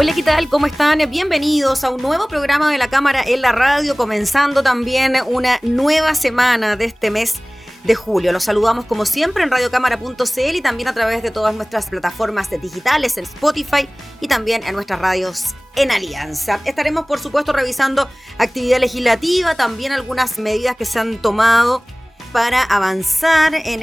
Hola, ¿qué tal? ¿Cómo están? Bienvenidos a un nuevo programa de la Cámara en la Radio, comenzando también una nueva semana de este mes de julio. Los saludamos como siempre en radiocámara.cl y también a través de todas nuestras plataformas digitales en Spotify y también en nuestras radios en Alianza. Estaremos, por supuesto, revisando actividad legislativa, también algunas medidas que se han tomado para avanzar en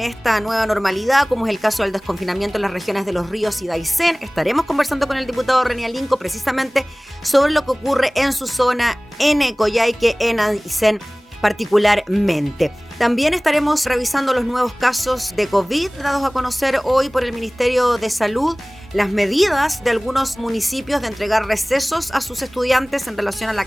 esta nueva normalidad, como es el caso del desconfinamiento en las regiones de los ríos y Daisen. Estaremos conversando con el diputado René Alinco precisamente sobre lo que ocurre en su zona en Coyhaique, en Daisen particularmente. También estaremos revisando los nuevos casos de COVID dados a conocer hoy por el Ministerio de Salud, las medidas de algunos municipios de entregar recesos a sus estudiantes en relación a la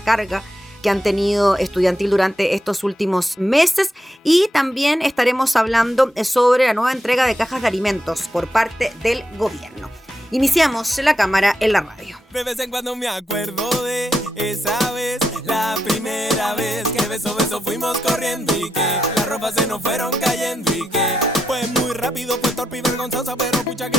carga que han tenido estudiantil durante estos últimos meses y también estaremos hablando sobre la nueva entrega de cajas de alimentos por parte del gobierno. Iniciamos la cámara en la radio. De vez en cuando me acuerdo de esa vez, la primera vez que beso beso fuimos corriendo y que las ropas se nos fueron cayendo y que fue muy rápido, fue torpe y vergonzoso, pero pucha que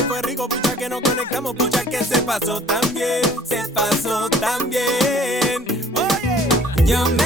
fue rico, pucha que nos conectamos, pucha que se pasó tan bien, se pasó tan bien. Yum.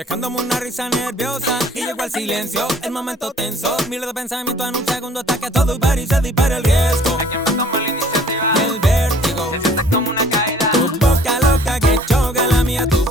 Dejándome una risa nerviosa y llegó el silencio, el momento tenso, miles de pensamientos en un segundo hasta que todo y se dispara el riesgo. Y el vértigo. Tu boca loca que choca la mía, tu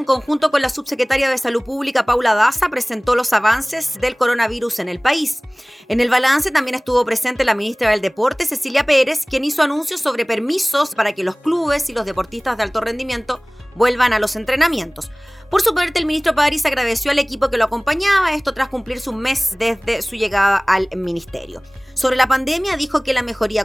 en conjunto con la subsecretaria de Salud Pública, Paula Daza, presentó los avances del coronavirus en el país. En el balance también estuvo presente la ministra del Deporte, Cecilia Pérez, quien hizo anuncios sobre permisos para que los clubes y los deportistas de alto rendimiento vuelvan a los entrenamientos. Por su parte, el ministro París agradeció al equipo que lo acompañaba, esto tras cumplirse un mes desde su llegada al ministerio. Sobre la pandemia dijo que la mejoría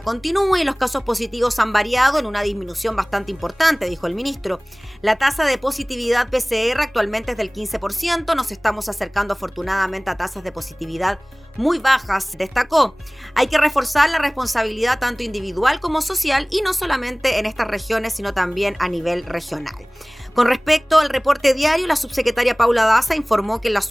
continúa y los casos positivos han variado en una disminución bastante importante, dijo el ministro. La tasa de positividad PCR actualmente es del 15%, nos estamos acercando afortunadamente a tasas de positividad muy bajas, destacó. Hay que reforzar la responsabilidad tanto individual como social y no solamente en estas regiones, sino también a nivel regional. Con respecto al reporte diario, la subsecretaria Paula Daza informó que en las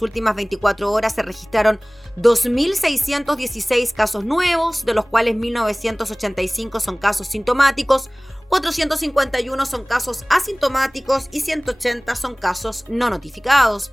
últimas 24 horas se registraron 2.616 casos nuevos, de los cuales 1.985 son casos sintomáticos, 451 son casos asintomáticos y 180 son casos no notificados.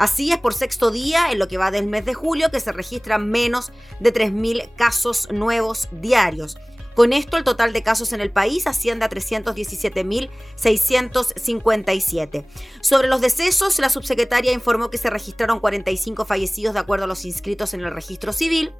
Así es por sexto día en lo que va del mes de julio que se registran menos de 3.000 casos nuevos diarios. Con esto, el total de casos en el país asciende a 317.657. Sobre los decesos, la subsecretaria informó que se registraron 45 fallecidos de acuerdo a los inscritos en el registro civil.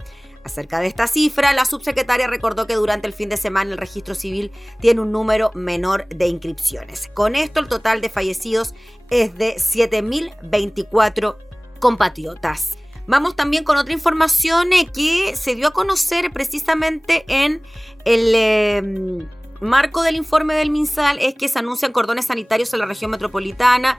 Acerca de esta cifra, la subsecretaria recordó que durante el fin de semana el registro civil tiene un número menor de inscripciones. Con esto, el total de fallecidos es de 7.024 compatriotas. Vamos también con otra información eh, que se dio a conocer precisamente en el em, marco del informe del MinSal, es que se anuncian cordones sanitarios en la región metropolitana.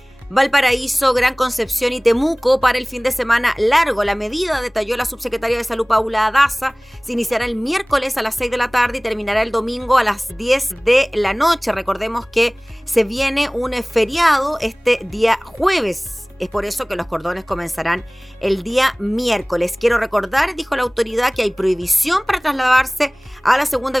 Valparaíso, Gran Concepción y Temuco para el fin de semana largo. La medida, detalló la subsecretaria de Salud Paula Daza, se iniciará el miércoles a las 6 de la tarde y terminará el domingo a las 10 de la noche. Recordemos que se viene un feriado este día jueves. Es por eso que los cordones comenzarán el día miércoles. Quiero recordar, dijo la autoridad, que hay prohibición para trasladarse a la segunda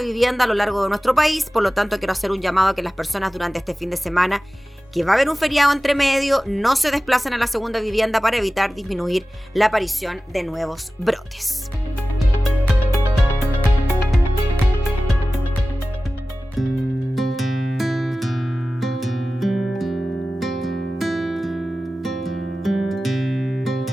vivienda a lo largo de nuestro país. Por lo tanto, quiero hacer un llamado a que las personas durante este fin de semana, que va a haber un feriado entre medio, no se desplacen a la segunda vivienda para evitar disminuir la aparición de nuevos brotes.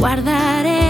Guardaré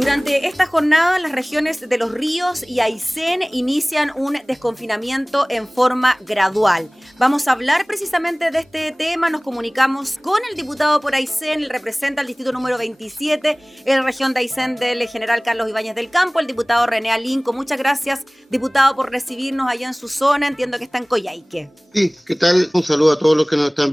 Durante esta jornada, las regiones de los ríos y Aysén inician un desconfinamiento en forma gradual. Vamos a hablar precisamente de este tema. Nos comunicamos con el diputado por Aysén, el representa el distrito número 27, en la región de Aysén del general Carlos Ibáñez del Campo, el diputado René Alinco. Muchas gracias, diputado, por recibirnos allá en su zona. Entiendo que está en Coyhaique. Sí, ¿qué tal? Un saludo a todos los que nos están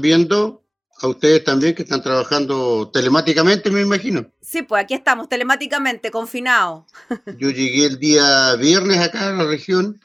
viendo a ustedes también que están trabajando telemáticamente, me imagino. Sí, pues aquí estamos, telemáticamente, confinados. Yo llegué el día viernes acá a la región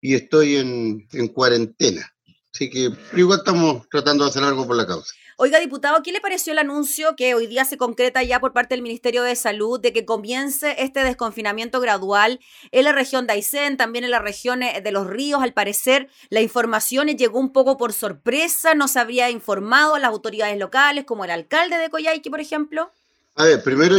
y estoy en, en cuarentena. Así que igual estamos tratando de hacer algo por la causa. Oiga, diputado, ¿qué le pareció el anuncio que hoy día se concreta ya por parte del Ministerio de Salud de que comience este desconfinamiento gradual en la región de Aysén, también en la región de los ríos? Al parecer, la información llegó un poco por sorpresa, no se habría informado a las autoridades locales, como el alcalde de Coyhaique, por ejemplo. A ver, primero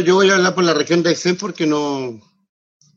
yo voy a hablar por la región de Aysén porque no,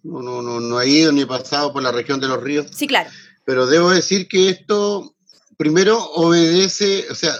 no, no, no, no he ido ni he pasado por la región de los ríos. Sí, claro. Pero debo decir que esto primero obedece, o sea,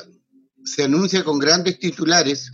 se anuncia con grandes titulares,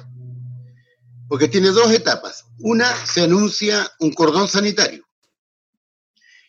porque tiene dos etapas. Una, se anuncia un cordón sanitario.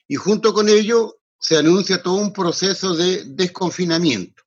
Y junto con ello se anuncia todo un proceso de desconfinamiento.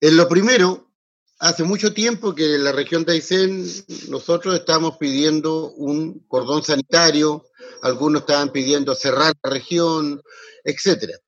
En lo primero, hace mucho tiempo que en la región de Aysén nosotros estamos pidiendo un cordón sanitario, algunos estaban pidiendo cerrar la región, etcétera.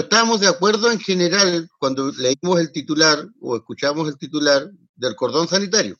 Estábamos de acuerdo en general cuando leímos el titular o escuchamos el titular del cordón sanitario.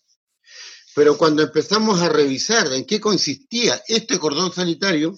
Pero cuando empezamos a revisar en qué consistía este cordón sanitario,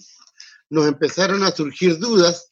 nos empezaron a surgir dudas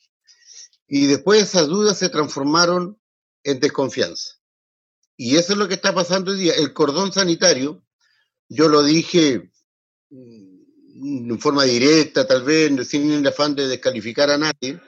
y después esas dudas se transformaron en desconfianza. Y eso es lo que está pasando hoy día. El cordón sanitario, yo lo dije mm, en forma directa, tal vez, sin el afán de descalificar a nadie,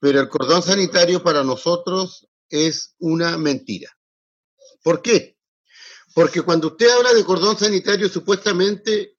pero el cordón sanitario para nosotros es una mentira. ¿Por qué? Porque cuando usted habla de cordón sanitario, supuestamente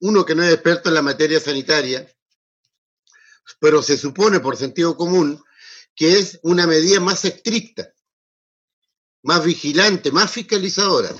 uno que no es experto en la materia sanitaria, pero se supone por sentido común que es una medida más estricta, más vigilante, más fiscalizadora.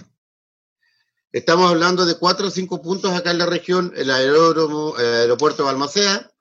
Estamos hablando de cuatro o cinco puntos acá en la región, el, aeródromo, el aeropuerto de Balmaceda,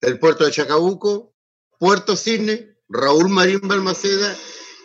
el puerto de Chacabuco, Puerto Cisne, Raúl Marín Balmaceda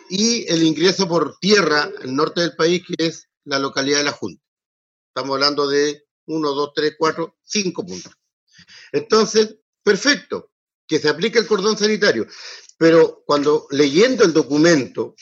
y el ingreso por tierra al norte del país, que es la localidad de La Junta. Estamos hablando de uno, dos, tres, cuatro, cinco puntos. Entonces, perfecto, que se aplique el cordón sanitario. Pero cuando leyendo el documento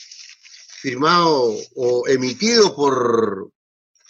firmado o emitido por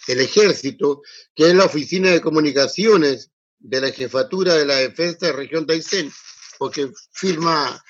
el ejército, que es la Oficina de Comunicaciones de la jefatura de la defensa de región de Aysén, porque firma,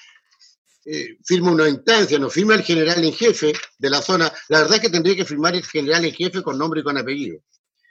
eh, firma una instancia, no firma el general en jefe de la zona. La verdad es que tendría que firmar el general en jefe con nombre y con apellido.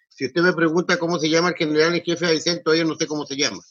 Si usted me pregunta cómo se llama el general en jefe de Aysén, todavía no sé cómo se llama.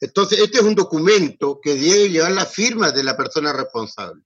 Entonces, este es un documento que debe llevar la firma de la persona responsable.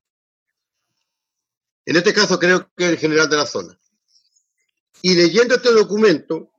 En este caso creo que el general de la zona. Y leyendo este documento,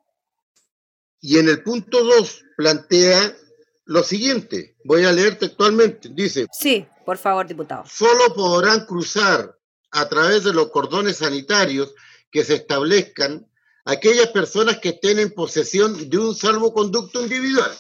y en el punto 2 plantea lo siguiente, voy a leer textualmente, dice. Sí, por favor, diputado. Solo podrán cruzar a través de los cordones sanitarios que se establezcan aquellas personas que estén en posesión de un salvoconducto individual.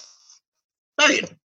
Está bien.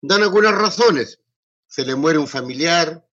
Dan algunas razones. Se le muere un familiar.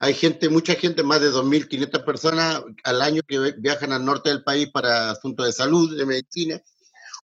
Hay gente, mucha gente, más de 2.500 personas al año que viajan al norte del país para asuntos de salud, de medicina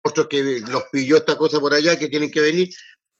otros que los pilló esta cosa por allá que tienen que venir,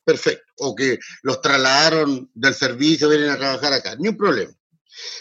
perfecto. O que los trasladaron del servicio, vienen a trabajar acá, ni un problema.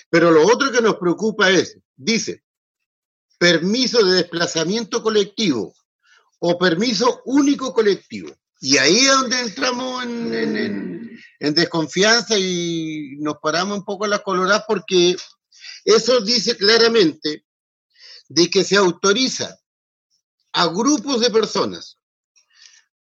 Pero lo otro que nos preocupa es, dice, permiso de desplazamiento colectivo o permiso único colectivo. Y ahí es donde entramos en, desconfianza y nos paramos un poco a coloradas porque eso dice claramente de que se autoriza a grupos de personas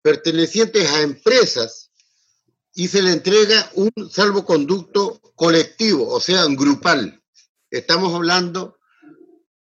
pertenecientes a empresas y se le entrega un salvoconducto colectivo, o sea, grupal. Estamos hablando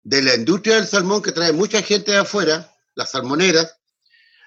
de la industria del salmón que trae mucha gente de afuera, las salmoneras.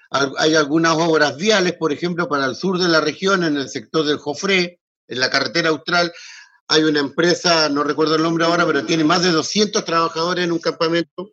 Hay algunas obras viales, por ejemplo, para el sur de la región, en el sector del Jofré, en la carretera austral. Hay una empresa, no recuerdo el nombre ahora, pero tiene más de 200 trabajadores en un campamento.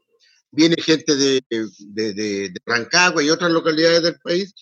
Viene gente de, de, de Rancagua y otras localidades del país.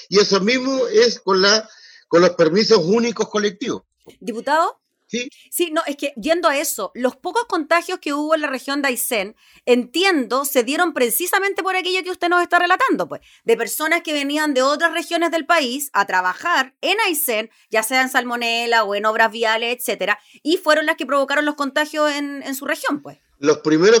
Y eso mismo es con la con los permisos únicos colectivos. Diputado. Sí. Sí, no, es que yendo a eso, los pocos contagios que hubo en la región de Aysén, entiendo, se dieron precisamente por aquello que usted nos está relatando, pues, de personas que venían de otras regiones del país a trabajar en Aysén, ya sea en Salmonela o en obras viales, etcétera, y fueron las que provocaron los contagios en, en su región, pues. Los primeros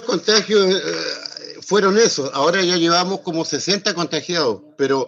contagios eh, fueron esos, ahora ya llevamos como 60 contagiados, pero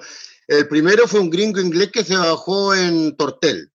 el primero fue un gringo inglés que se bajó en Tortel.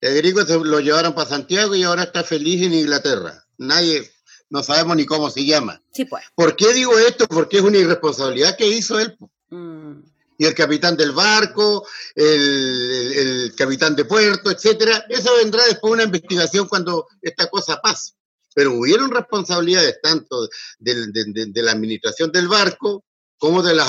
El gringo se lo llevaron para Santiago y ahora está feliz en Inglaterra. Nadie, no sabemos ni cómo se llama. Sí, pues. ¿Por qué digo esto? Porque es una irresponsabilidad que hizo él. Mm. Y el capitán del barco, el, el- el capitán de puerto, etcétera. Eso vendrá después de una investigación cuando esta cosa pase. Pero hubieron responsabilidades tanto de- de la administración del barco como de las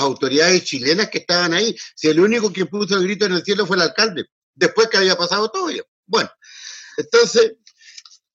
autoridades chilenas que estaban ahí. Si el único que puso el grito en el cielo fue el alcalde, después que había pasado todo ello. Bueno, entonces,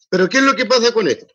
¿pero qué es lo que pasa con esto?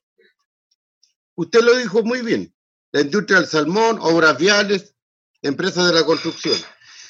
Usted lo dijo muy bien, la industria del salmón, obras viales, empresas de la construcción.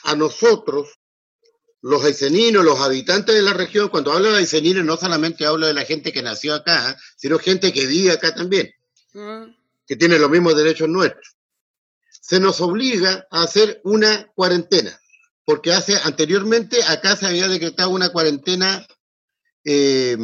A nosotros, los aiceninos, los habitantes de la región, cuando hablo de aiceninos no solamente hablo de la gente que nació acá, ¿eh? sino gente que vive acá también Mm. que tiene los mismos derechos nuestros. Se nos obliga a hacer una cuarentena, porque hace anteriormente acá se había decretado una cuarentena eh,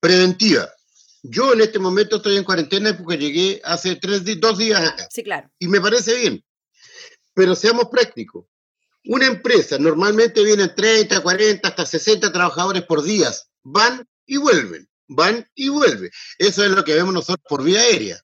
preventiva. Yo en este momento estoy en cuarentena porque llegué hace tres dos días acá Sí, claro. y me parece bien. Pero seamos prácticos. Una empresa normalmente vienen 30, 40, hasta 60 trabajadores por día. Van y vuelven, van y vuelven. Eso es lo que vemos nosotros por vía aérea.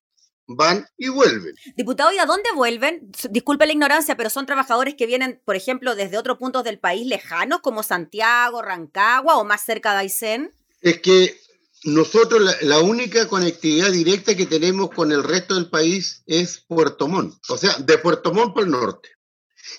Van y vuelven. Diputado, ¿y a dónde vuelven? Disculpe la ignorancia, pero son trabajadores que vienen, por ejemplo, desde otros puntos del país lejanos, como Santiago, Rancagua o más cerca de Aysén. Es que nosotros la, la única conectividad directa que tenemos con el resto del país es Puerto Montt. O sea, de Puerto Montt por el norte.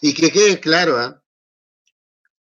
Y que quede claro, ¿ah?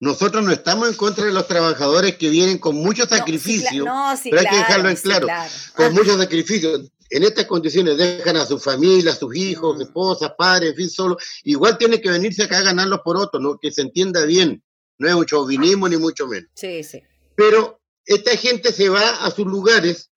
nosotros no estamos en contra de los trabajadores que vienen con mucho No, sí, sacrificio. No, sí, pero hay que dejarlo en sí, claro. claro. con Ah, muchos sacrificios. En estas condiciones dejan a su familia, a sus hijos, Mm. esposas, padres, en fin, solo. Igual tiene que venirse acá a ganar los porotos, ¿no? que se entienda bien. No es un chauvinismo ni mucho menos. sí, sí. Pero esta gente se va a sus lugares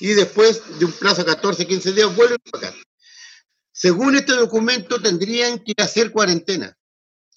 y después de un plazo de 14, 15 días vuelven para acá. Según este documento tendrían que hacer cuarentena.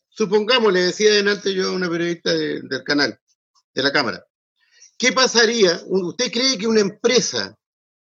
Supongamos, le decía adelante yo a una periodista de- del canal, de la Cámara, ¿qué pasaría? ¿Usted cree que una empresa,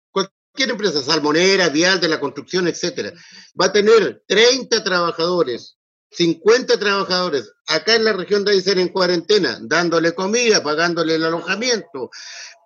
cualquier empresa, salmonera, vial, de la construcción, etcétera, va a tener 30 trabajadores, 50 trabajadores acá en la región de Aysén en cuarentena, dándole comida, pagándole el alojamiento,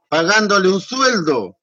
pagándole un sueldo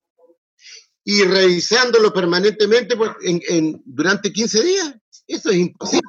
y revisándolo permanentemente en- en- durante 15 días? Eso es imposible.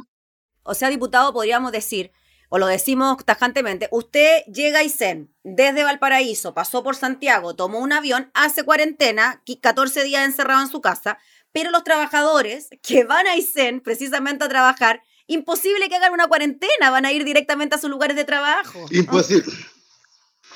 O sea, diputado, podríamos decir, o lo decimos tajantemente, usted llega a Aysén desde Valparaíso, pasó por Santiago, tomó un avión, hace cuarentena, qui- 14 días encerrado en su casa, pero los trabajadores que van a Aysén precisamente a trabajar, imposible que hagan una cuarentena, van a ir directamente a sus lugares de trabajo. Imposible.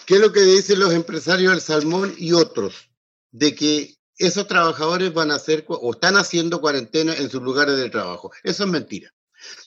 ¿Qué es lo que dicen los empresarios del salmón y otros? De que esos trabajadores van a hacer o están haciendo cuarentena en sus lugares de trabajo. Eso es mentira.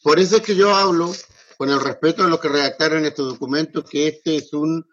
Por eso es que yo hablo, con el respeto de los que redactaron este documento, que este es un,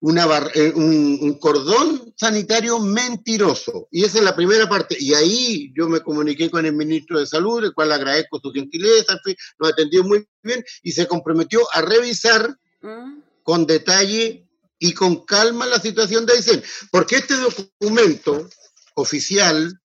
una bar- eh, un, un cordón sanitario mentiroso. Y esa es la primera parte. Y ahí yo me comuniqué con el ministro de Salud, el cual agradezco su gentileza, en fin, nos atendió muy bien y se comprometió a revisar ¿Mm? con detalle y con calma la situación de Aysén. Porque este documento oficial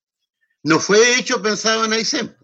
no fue hecho pensado en Aysén.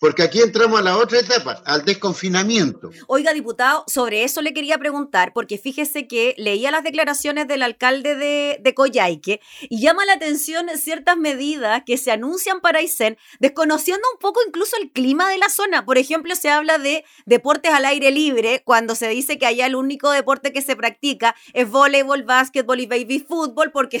porque aquí entramos a la otra etapa, al desconfinamiento. Oiga, diputado, sobre eso le quería preguntar, porque fíjese que leía las declaraciones del alcalde de, de Coyhaique y llama la atención ciertas medidas que se anuncian para Aysén, desconociendo un poco incluso el clima de la zona. Por ejemplo, se habla de deportes al aire libre, cuando se dice que allá el único deporte que se practica es voleibol, básquetbol y baby fútbol, porque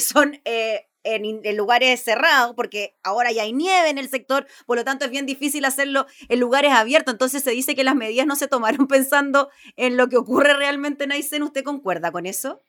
son... Eh, en, lugares cerrados, porque ahora ya hay nieve en el sector, por lo tanto es bien difícil hacerlo en lugares abiertos. Entonces se dice que las medidas no se tomaron pensando en lo que ocurre realmente en Aysén. ¿Usted concuerda con eso?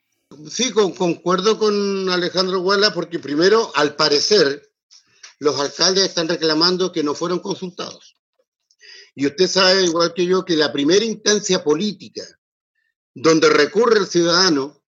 Sí, concuerdo con Alejandro Guala, porque primero, al parecer, los alcaldes están reclamando que no fueron consultados. Y usted sabe, igual que yo, que la primera instancia política donde recurre el ciudadano,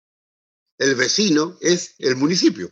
el vecino, es el municipio.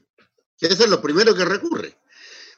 Eso es lo primero que recurre.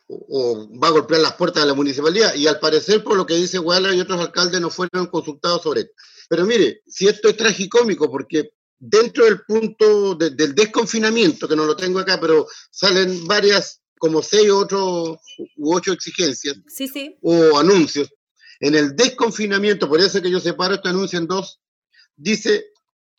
O, va a golpear las puertas de la municipalidad. Y al parecer, por lo que dice Guala y otros alcaldes, no fueron consultados sobre esto. Pero mire, si esto es tragicómico, porque dentro del punto del desconfinamiento, que no lo tengo acá, pero salen varias, como seis otros u ocho exigencias sí, sí. o anuncios. En el desconfinamiento, por eso que yo separo este anuncio en dos, dice,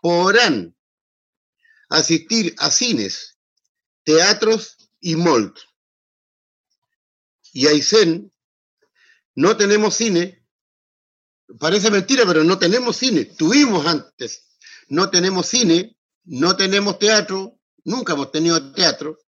podrán asistir a cines, teatros y molt. Y Aysén, no tenemos cine, parece mentira, pero no tenemos cine, tuvimos antes, no tenemos cine, no tenemos teatro, nunca hemos tenido teatro,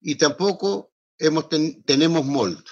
y tampoco hemos tenemos molt.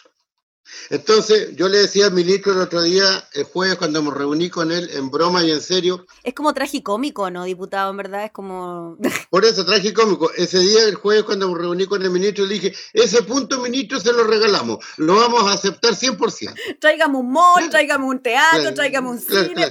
Entonces, yo le decía al ministro el otro día, el jueves, cuando me reuní con él, en broma y en serio. Es como tragicómico, ¿no, diputado? En verdad, es como. Por eso, tragicómico. Ese día, el jueves, cuando me reuní con el ministro, le dije: ese punto, ministro, se lo regalamos. Lo vamos a aceptar 100%. Tráigame un mall, tráigame un teatro, tráigame un cine,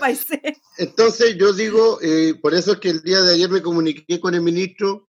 Entonces, yo digo, eh, por eso es que el día de ayer me comuniqué con el ministro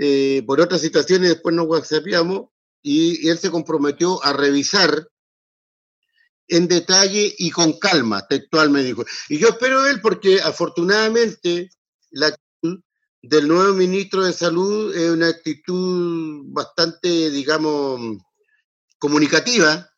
eh, por otras situaciones, después nos whatsappiamos y, él se comprometió a revisar en detalle y con calma, textual me dijo. Y yo espero él porque afortunadamente la actitud del nuevo ministro de Salud es una actitud bastante, digamos, comunicativa.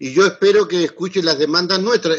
Y yo espero que escuche las demandas nuestras.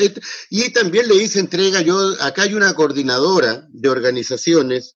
Y también le hice entrega, yo, acá hay una coordinadora de organizaciones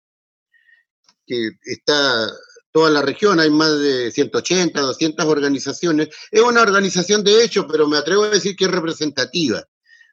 que está toda la región, hay más de 180, 200 organizaciones. Es una organización de hecho, pero me atrevo a decir que es representativa,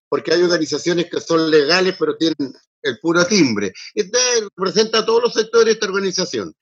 porque hay organizaciones que son legales, pero tienen el puro timbre. Esta representa a todos los sectores de esta organización,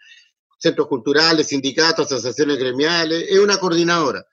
centros culturales, sindicatos, asociaciones gremiales, es una coordinadora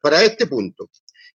para este punto.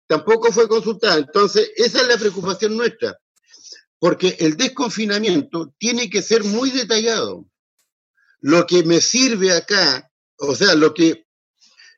Tampoco fue consultada, entonces esa es la preocupación nuestra, porque el desconfinamiento tiene que ser muy detallado lo que me sirve acá, o sea, lo que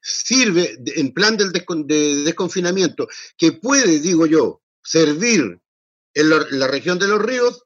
sirve en plan del de desconfinamiento, que puede, digo yo, servir en, la región de los ríos,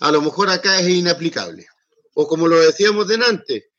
a lo mejor acá es inaplicable. O como lo decíamos delante,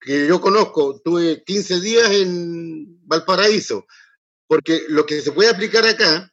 que yo conozco, tuve 15 días en Valparaíso, porque lo que se puede aplicar acá,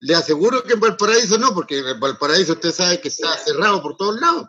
le aseguro que en Valparaíso no, porque en Valparaíso usted sabe que está cerrado por todos lados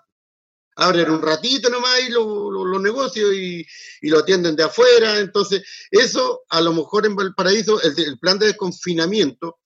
abren un ratito nomás y los negocios y, lo atienden de afuera. Entonces, eso a lo mejor en Valparaíso, el, plan de desconfinamiento,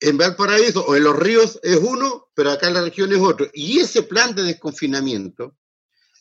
en Valparaíso o en los ríos es uno, pero acá en la región es otro. Y ese plan de desconfinamiento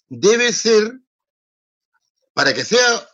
debe ser, para que sea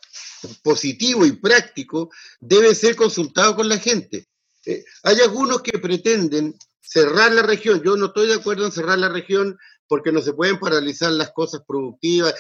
positivo y práctico, debe ser consultado con la gente. Eh, hay algunos que pretenden cerrar la región. Yo no estoy de acuerdo en cerrar la región porque no se pueden paralizar las cosas productivas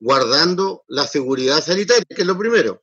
guardando la seguridad sanitaria, que es lo primero.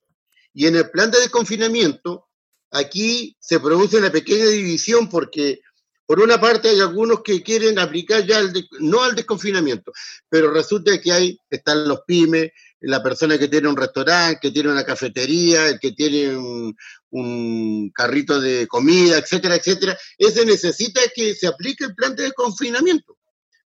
Y en el plan de desconfinamiento, aquí se produce una pequeña división porque por una parte hay algunos que quieren aplicar ya el no al desconfinamiento, pero resulta que hay, están los pymes, la persona que tiene un restaurante, que tiene una cafetería, el que tiene un, un carrito de comida, etcétera, etcétera. Ese necesita que se aplique el plan de desconfinamiento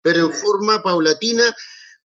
pero en forma paulatina,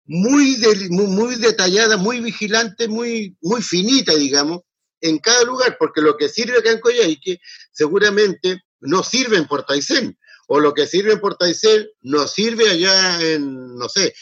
muy, muy, detallada, muy vigilante, muy, muy finita, digamos, en cada lugar, porque lo que sirve acá en Coyhaique seguramente no sirve en Portaicén, o lo que sirve en Portaicén no sirve allá en, no sé,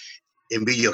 en Villa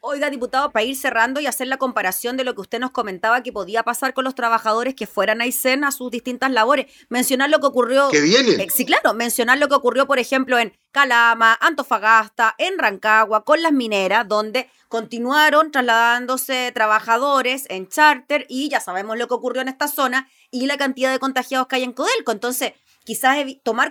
Oiga, diputado, para ir cerrando y hacer la comparación de lo que usted nos comentaba que podía pasar con los trabajadores que fueran a Aysén a sus distintas labores, mencionar lo que ocurrió. ¿Que viene? Eh, sí, claro, mencionar lo que ocurrió, por ejemplo, en Calama, Antofagasta, en Rancagua, con las mineras, donde continuaron trasladándose trabajadores en charter y ya sabemos lo que ocurrió en esta zona y la cantidad de contagiados que hay en Codelco. Entonces, quizás tomar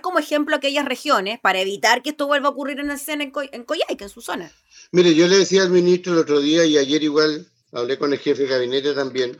como ejemplo aquellas regiones para evitar que esto vuelva a ocurrir en el CEN en, Co en Coyhaique, en su zona. Mire, yo le decía al ministro el otro día y ayer igual hablé con el jefe de gabinete también,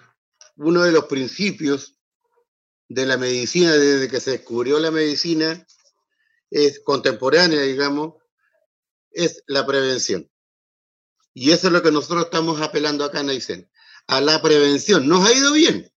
uno de los principios de la medicina desde que se descubrió la medicina es contemporánea, digamos, es la prevención. Y eso es lo que nosotros estamos apelando acá en Aysén, a la prevención. Nos ha ido bien,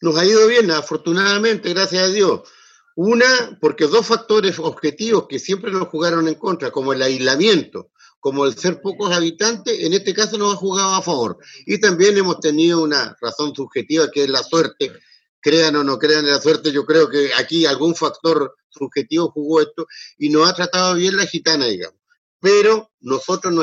nos ha ido bien, afortunadamente, gracias a Dios. Una, porque dos factores objetivos que siempre nos jugaron en contra, como el aislamiento, como el ser pocos habitantes, en este caso nos ha jugado a favor. Y también hemos tenido una razón subjetiva que es la suerte. Crean o no crean en la suerte, yo creo que aquí algún factor subjetivo jugó esto y nos ha tratado bien la gitana, digamos. Pero nosotros no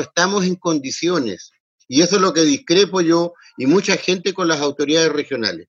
estamos en condiciones, y eso es lo que discrepo yo y mucha gente con las autoridades regionales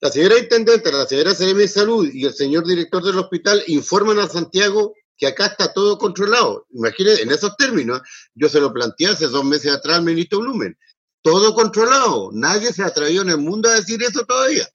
la señora intendente, la señora CM de Salud y el señor director del hospital informan a Santiago que acá está todo controlado. Imagínense, en esos términos, yo se lo planteé hace dos meses atrás al ministro Blumen. Todo controlado. Nadie se atrevió en el mundo a decir eso todavía.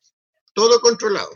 Todo controlado.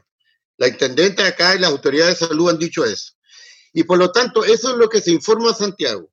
La intendente acá y las autoridades de salud han dicho eso. Y por lo tanto, eso es lo que se informa a Santiago.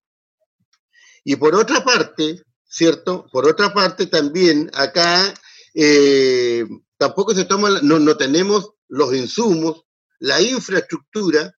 Y por otra parte, ¿cierto? Por otra parte, también acá eh, tampoco se toma, no, no tenemos los insumos, la infraestructura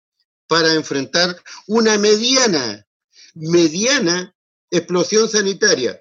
para enfrentar una mediana, mediana explosión sanitaria.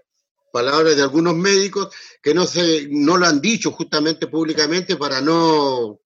Palabras de algunos médicos que no, se, no lo han dicho justamente públicamente para no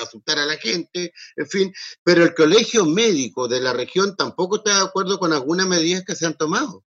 asustar a la gente, en fin, pero el colegio médico de la región tampoco está de acuerdo con algunas medidas que se han tomado.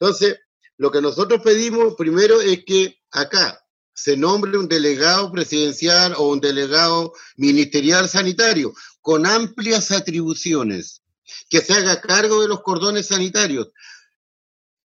Entonces, lo que nosotros pedimos primero es que acá, se nombre un delegado presidencial o un delegado ministerial sanitario con amplias atribuciones, que se haga cargo de los cordones sanitarios.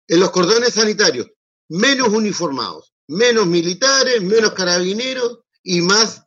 En los cordones sanitarios, menos uniformados, menos militares, menos carabineros y más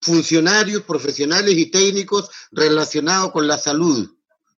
funcionarios profesionales y técnicos relacionados con la salud,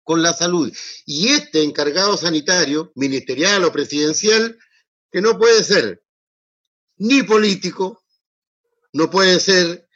con la salud. Y este encargado sanitario, ministerial o presidencial, que no puede ser ni político, no puede ser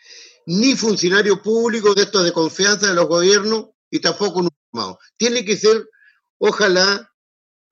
ni funcionario público de estos de confianza de los gobiernos y tampoco un formado. Tiene que ser, ojalá,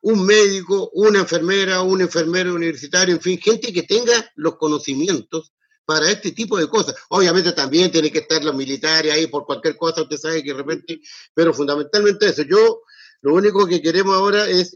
un médico, una enfermera, un enfermero universitario, en fin, gente que tenga los conocimientos para este tipo de cosas. Obviamente también tiene que estar los militares ahí por cualquier cosa, usted sabe que de repente, pero fundamentalmente eso. Yo lo único que queremos ahora es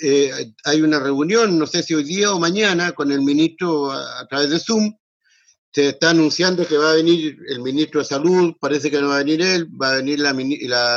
eh, hay una reunión, no sé si hoy día o mañana, con el ministro a, través de Zoom. Se está anunciando que va a venir el ministro de Salud, parece que no va a venir él, va a venir la,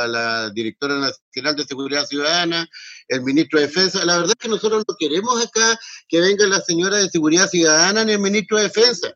la, directora nacional de Seguridad Ciudadana, el ministro de Defensa. La verdad es que nosotros no queremos acá que venga la señora de Seguridad Ciudadana ni el ministro de Defensa.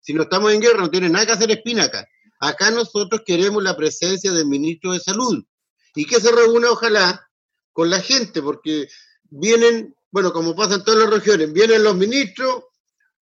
Si no estamos en guerra, no tiene nada que hacer espina acá. Acá nosotros queremos la presencia del ministro de Salud y que se reúna, ojalá, con la gente, porque vienen, bueno, como pasa en todas las regiones, vienen los ministros,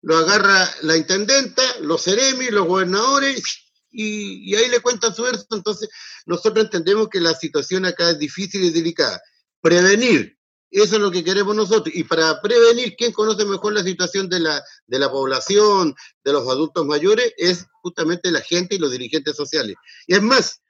lo agarra la intendenta, los seremis, los gobernadores, y, ahí le cuentan su verso. Entonces, nosotros entendemos que la situación acá es difícil y delicada. Prevenir, eso es lo que queremos nosotros. Y para prevenir, ¿quién conoce mejor la situación de la, de la población, de los adultos mayores? Es justamente la gente y los dirigentes sociales. Y es más,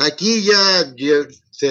aquí ya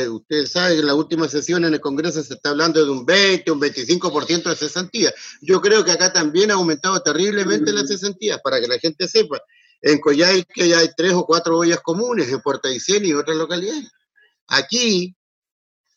usted sabe que en la última sesión en el Congreso se está hablando de un 20, un 25% de cesantía. Yo creo que acá también ha aumentado terriblemente la cesantía, para que la gente sepa. En Coyhaique ya hay tres o cuatro ollas comunes, en Puerto Aysén y otras localidades. Aquí,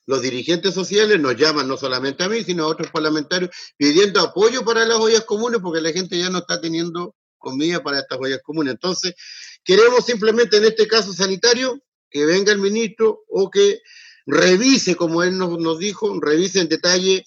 los dirigentes sociales nos llaman no solamente a mí, sino a otros parlamentarios pidiendo apoyo para las ollas comunes porque la gente ya no está teniendo comida para estas ollas comunes. Entonces, queremos simplemente en este caso sanitario que venga el ministro o que revise, como él nos, dijo, revise en detalle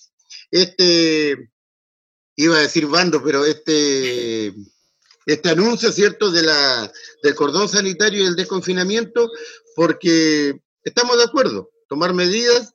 este, iba a decir bando, pero este, este anuncio, ¿cierto?, de la, del cordón sanitario y el desconfinamiento, porque estamos de acuerdo, tomar medidas,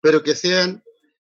pero que sean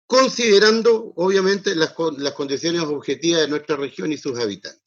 considerando obviamente las, las condiciones objetivas de nuestra región y sus habitantes.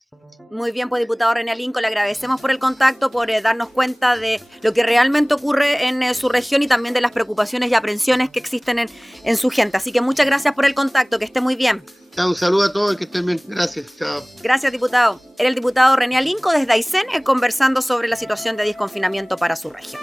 Muy bien, pues diputado René Alinco, le agradecemos por el contacto, por eh, darnos cuenta de lo que realmente ocurre en eh, su región y también de las preocupaciones y aprensiones que existen en, en, su gente. Así que muchas gracias por el contacto, que esté muy bien. un saludo a todos, que estén bien. Gracias, chao. Gracias, diputado. Era el diputado René Alinco desde Aysén eh, conversando sobre la situación de desconfinamiento para su región.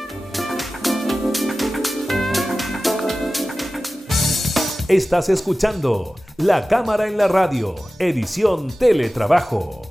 Estás escuchando La Cámara en la Radio, edición Teletrabajo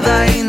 nada y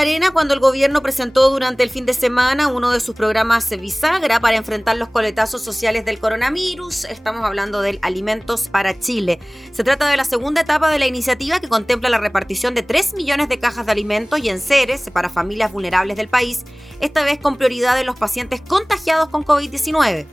Arena cuando el gobierno presentó durante el fin de semana uno de sus programas bisagra para enfrentar los coletazos sociales del coronavirus. Estamos hablando del Alimentos para Chile. Se trata de la segunda etapa de la iniciativa que contempla la repartición de 3 millones de cajas de alimentos y enseres para familias vulnerables del país, esta vez con prioridad en los pacientes contagiados con COVID-19.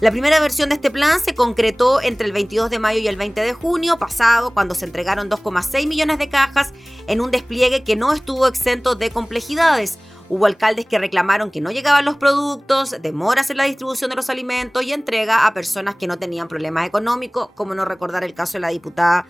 La primera versión de este plan se concretó entre el 22 de mayo y el 20 de junio pasado, cuando se entregaron 2,6 millones de cajas en un despliegue que no estuvo exento de complejidades. Hubo alcaldes que reclamaron que no llegaban los productos, demoras en la distribución de los alimentos y entrega a personas que no tenían problemas económicos, como no recordar el caso de la diputada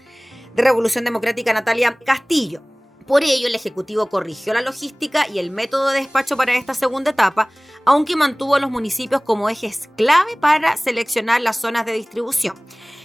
de Revolución Democrática Natalia Castillo. Por ello, el Ejecutivo corrigió la logística y el método de despacho para esta segunda etapa, aunque mantuvo a los municipios como ejes clave para seleccionar las zonas de distribución.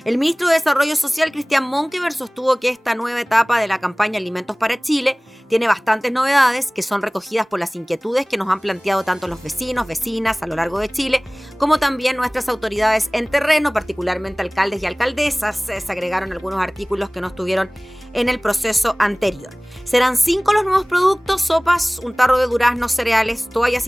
El ministro de Desarrollo Social, Cristian Monkever, sostuvo que esta nueva etapa de la campaña Alimentos para Chile tiene bastantes novedades que son recogidas por las inquietudes que nos han planteado tanto los vecinos, vecinas a lo largo de Chile, como también nuestras autoridades en terreno, particularmente alcaldes y alcaldesas. Se agregaron algunos artículos que no estuvieron en el proceso anterior. Serán cinco los nuevos productos, sopas, un tarro de duraznos, cereales, toallas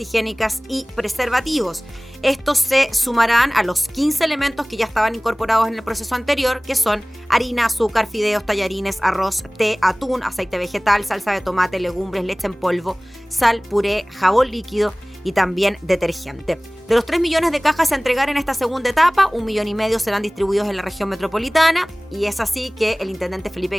higiénicas y preservativos. Estos se sumarán a los 15 elementos que ya estaban incorporados en el proceso anterior, que son harina, azúcar, fideos, tallarines, arroz, té, atún, aceite vegetal, salsa de tomate, legumbres, leche en polvo, sal, puré, jabón líquido y también detergente. De los 3 millones de cajas a entregar en esta segunda etapa, un millón y medio serán distribuidos en la región metropolitana y es así que el intendente Felipe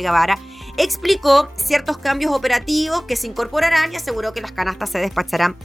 Guevara explicó ciertos cambios operativos que se incorporarán y aseguró que las canastas se despacharán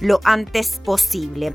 lo antes posible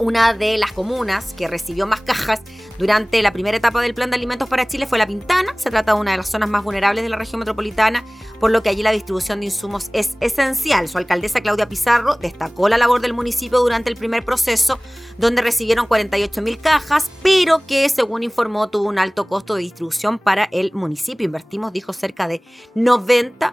una de las comunas que recibió más cajas durante la primera etapa del Plan de Alimentos para Chile fue La Pintana. Se trata de una de las zonas más vulnerables de la región metropolitana, por lo que allí la distribución de insumos es esencial. Su alcaldesa Claudia Pizarro destacó la labor del municipio durante el primer proceso, donde recibieron 48 mil cajas, pero que, según informó, tuvo un alto costo de distribución para el municipio. Invertimos, dijo, cerca de 90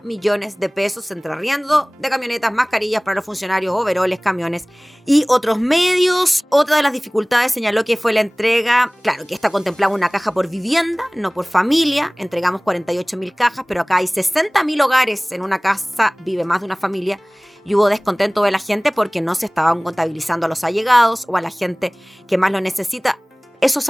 millones de pesos entre arriendo de camionetas, mascarillas para los funcionarios, overoles, camiones y otros medios. Otra de las dificultades señaló que fue la entrega, claro, que esta contemplaba una caja por vivienda, no por familia. Entregamos 48 mil cajas, pero acá hay 60 mil hogares. En una casa vive más de una familia. Y hubo descontento de la gente porque no se estaban contabilizando a los allegados o a la gente que más lo necesita. Esos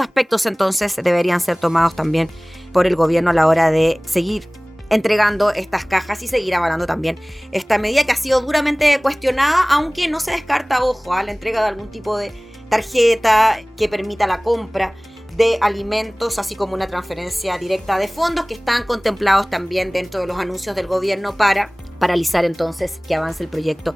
aspectos entonces deberían ser tomados también por el gobierno a la hora de seguir entregando estas cajas y seguir avalando también esta medida que ha sido duramente cuestionada, aunque no se descarta, ojo, a la entrega de algún tipo de tarjeta que permita la compra de alimentos, así como una transferencia directa de fondos que están contemplados también dentro de los anuncios del gobierno para paralizar entonces que avance el proyecto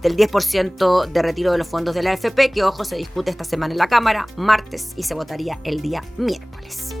del 10% de retiro de los fondos de la AFP, que ojo se discute esta semana en la Cámara, martes, y se votaría el día miércoles.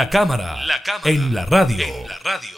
La cámara, en la radio. En la radio.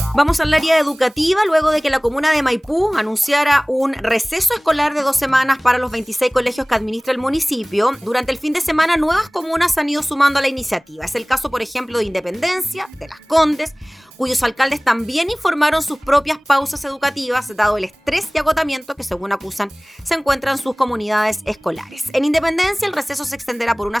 Vamos al área educativa luego de que la comuna de Maipú anunciara un receso escolar de dos semanas para los 26 colegios que administra el municipio. Durante el fin de semana nuevas comunas han ido sumando a la iniciativa. Es el caso, por ejemplo, de Independencia, de Las Condes, cuyos alcaldes también informaron sus propias pausas educativas, dado el estrés y agotamiento que, según acusan, se encuentran en sus comunidades escolares. En Independencia, el receso se extenderá por una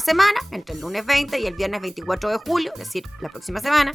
semana, entre el lunes 20 y el viernes 24 de julio, es decir, la próxima semana.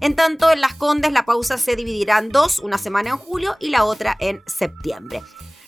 En tanto, en Las Condes, la pausa se dividirá en dos, una semana en julio y la otra en septiembre.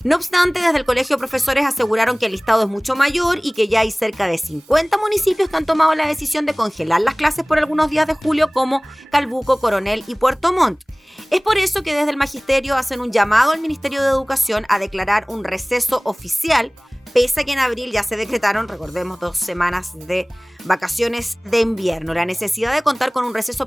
No obstante, desde el Colegio Profesores aseguraron que el listado es mucho mayor y que ya hay cerca de 50 municipios que han tomado la decisión de congelar las clases por algunos días de julio, como Calbuco, Coronel y Puerto Montt. Es por eso que desde el Magisterio hacen un llamado al Ministerio de Educación a declarar un receso oficial, pese a que en abril ya se decretaron, recordemos, dos semanas de vacaciones de invierno. La necesidad de contar con un receso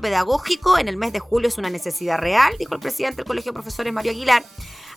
pedagógico en el mes de julio es una necesidad real, dijo el presidente del Colegio de Profesores, Mario Aguilar.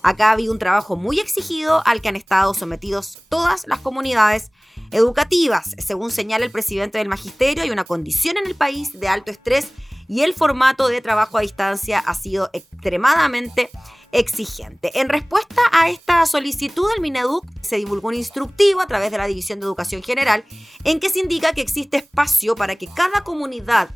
Acá ha habido un trabajo muy exigido al que han estado sometidos todas las comunidades educativas. Según señala el presidente del magisterio, hay una condición en el país de alto estrés y el formato de trabajo a distancia ha sido extremadamente exigente. En respuesta a esta solicitud del Mineduc, se divulgó un instructivo a través de la División de Educación General en que se indica que existe espacio para que cada comunidad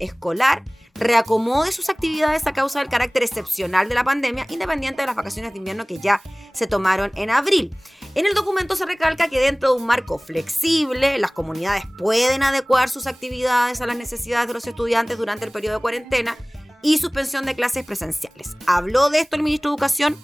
escolar reacomode sus actividades a causa del carácter excepcional de la pandemia, independiente de las vacaciones de invierno que ya se tomaron en abril. En el documento se recalca que dentro de un marco flexible, las comunidades pueden adecuar sus actividades a las necesidades de los estudiantes durante el periodo de cuarentena y suspensión de clases presenciales. Habló de esto el ministro de Educación,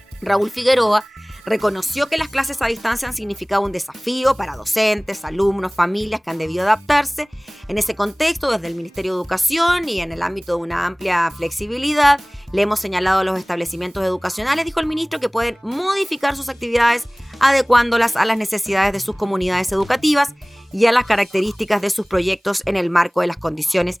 Raúl Figueroa, reconoció que las clases a distancia han significado un desafío para docentes, alumnos, familias que han debido adaptarse. En ese contexto, desde el Ministerio de Educación y en el ámbito de una amplia flexibilidad, le hemos señalado a los establecimientos educacionales, dijo el ministro, que pueden modificar sus actividades adecuándolas a las necesidades de sus comunidades educativas y a las características de sus proyectos en el marco de las condiciones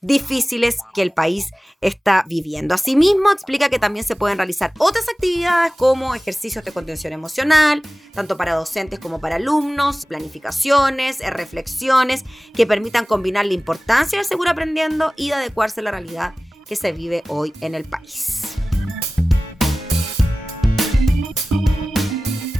difíciles que el país está viviendo. Asimismo, explica que también se pueden realizar otras actividades como ejercicios de contención emocional, tanto para docentes como para alumnos, planificaciones, reflexiones que permitan combinar la importancia del seguro aprendiendo y de adecuarse a la realidad que se vive hoy en el país.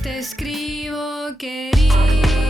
Te escribo, querido.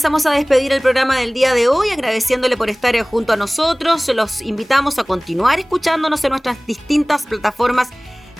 Comenzamos a despedir el programa del día de hoy, agradeciéndole por estar junto a nosotros. Los invitamos a continuar escuchándonos en nuestras distintas plataformas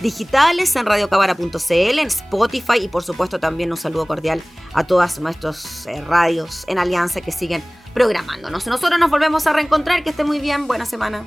digitales en radiocabara.cl, en Spotify y por supuesto también un saludo cordial a todas nuestros eh, radios en alianza que siguen programándonos. Nosotros nos volvemos a reencontrar, que esté muy bien, buena semana.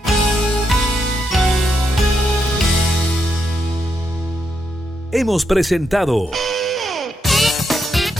Hemos presentado